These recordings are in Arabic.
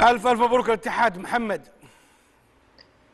ألف ألف مبروك الاتحاد محمد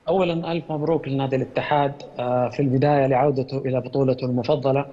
اولا ألف مبروك لنادي الاتحاد آه، في البداية لعودته إلى بطولته المفضلة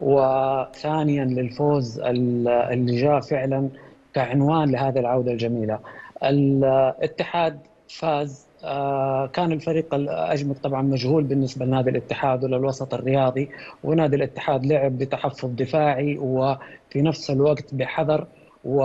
وثانيا للفوز اللي جاء فعلا كعنوان لهذه العودة الجميلة. الاتحاد فاز آه، كان الفريق الأجمد طبعا مجهول بالنسبة لنادي الاتحاد وللوسط الرياضي ونادي الاتحاد لعب بتحفظ دفاعي وفي نفس الوقت بحذر و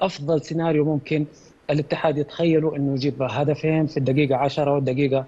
أفضل سيناريو ممكن الاتحاد يتخيله إنه يجيب هدفين في الدقيقة 10 والدقيقة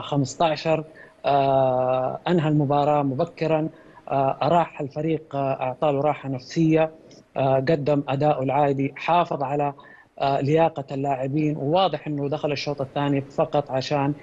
15 آه، أنهى المباراة مبكرا. آه، أراح الفريق آه، أعطاه راحه نفسيه قدم اداؤه العادي حافظ على لياقة اللاعبين. وواضح إنه دخل الشوط الثاني فقط عشان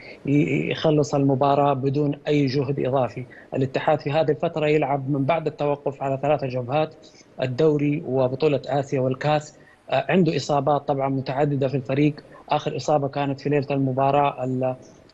يخلص المباراة بدون أي جهد إضافي، الاتحاد في هذه الفترة يلعب من بعد التوقف على ثلاثة جبهات الدوري وبطولة آسيا والكأس. عنده إصابات طبعا متعددة في الفريق، آخر إصابة كانت في ليلة المباراة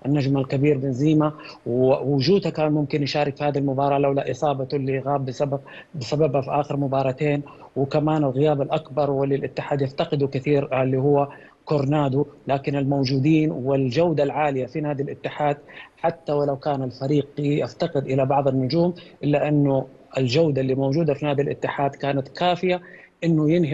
النجم الكبير بنزيما ووجوده كان ممكن يشارك في هذه المباراة لولا اصابته اللي غاب بسبب بسببها في آخر مباراتين. وكمان الغياب الأكبر واللي الاتحاد يفتقده كثير اللي هو كورنادو لكن الموجودين والجودة العالية في نادي الاتحاد حتى ولو كان الفريق يفتقد إلى بعض النجوم إلا أنه الجودة اللي موجودة في نادي الاتحاد كانت كافية إنه ينهي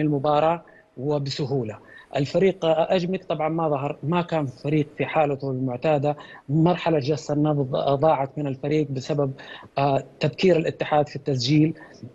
المباراة وبسهولة. الفريق أجمك طبعا ما ظهر ما كان فريق في حالته المعتادة. مرحلة جس النبض ضاعت من الفريق بسبب آه، تبكير الاتحاد في التسجيل.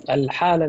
الحالة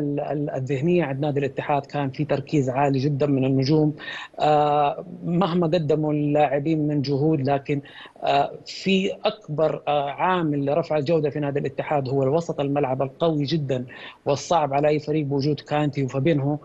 الذهنية عند نادي الاتحاد كان في تركيز عالي جدا من النجوم. آه، مهما قدموا اللاعبين من جهود لكن آه، في أكبر عامل لرفع الجودة في نادي الاتحاد هو الوسط الملعب القوي جدا والصعب على أي فريق بوجود كانتي وفابينهو.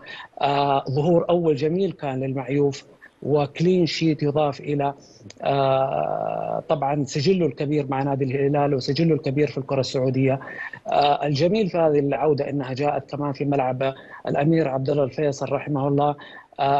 ظهور أول جميل كان للمعين معيوف وكلين شيت يضاف إلى آه، طبعا سجله الكبير مع نادي الهلال وسجله الكبير في الكرة السعودية. آه، الجميل في هذه العودة إنها جاءت كمان في ملعب الأمير عبد الله الفيصل رحمه الله.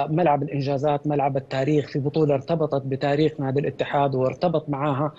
ملعب الإنجازات ملعب التاريخ في بطولة ارتبطت بتاريخ نادي الاتحاد وارتبط معها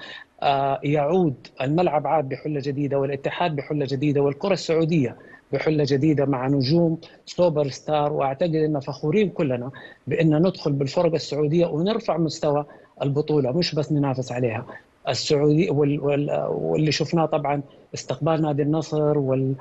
يعود الملعب عاد بحلة جديدة والاتحاد بحلة جديدة والكرة السعودية بحلة جديدة مع نجوم سوبر ستار. وأعتقد إن فخورين كلنا بإن ندخل بالفرق السعودية ونرفع مستوى البطولة مش بس ننافس عليها. السعودي واللي شفناه طبعا استقبال نادي النصر وال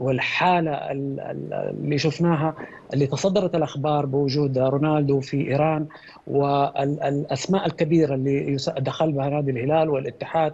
والحالة اللي شفناها اللي تصدرت الأخبار بوجود رونالدو في إيران والأسماء الكبيرة اللي دخل بها نادي الهلال والاتحاد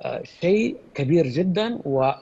آه، شيء كبير جدا و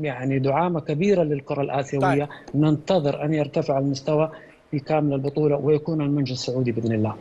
يعني دعامة كبيرة للكرة الآسيوية طيب. ننتظر أن يرتفع المستوى في كامل البطولة ويكون المنجز السعودي بإذن الله